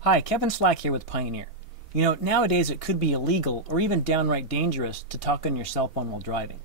Hi, Kevin Slack here with Pioneer. You know, nowadays it could be illegal or even downright dangerous to talk on your cell phone while driving.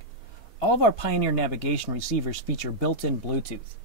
All of our Pioneer navigation receivers feature built-in Bluetooth.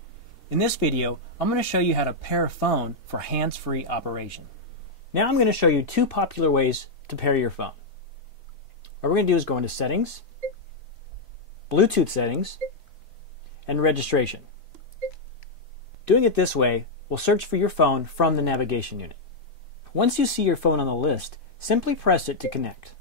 In this video, I'm going to show you how to pair a phone for hands-free operation. Now I'm going to show you two popular ways to pair your phone. What we're going to do is go into Settings, Bluetooth Settings, and Registration. Doing it this way will search for your phone from the navigation unit. Once you see your phone on the list, simply press it to connect.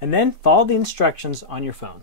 And then follow the instructions on your phone.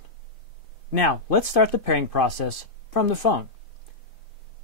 Now, let's start the pairing process from the phone.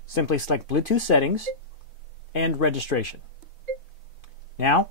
Simply select Bluetooth settings and registration. Now,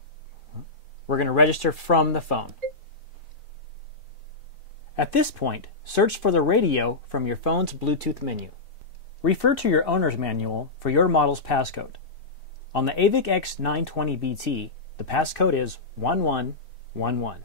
we're going to register from the phone. At this point, search for the radio from your phone's Bluetooth menu. Refer to your owner's manual for your model's passcode. On the AVIC X920BT, the passcode is 1111.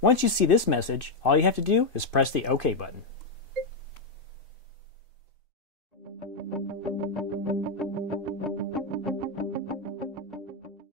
Once you see this message, all you have to do is press the OK button.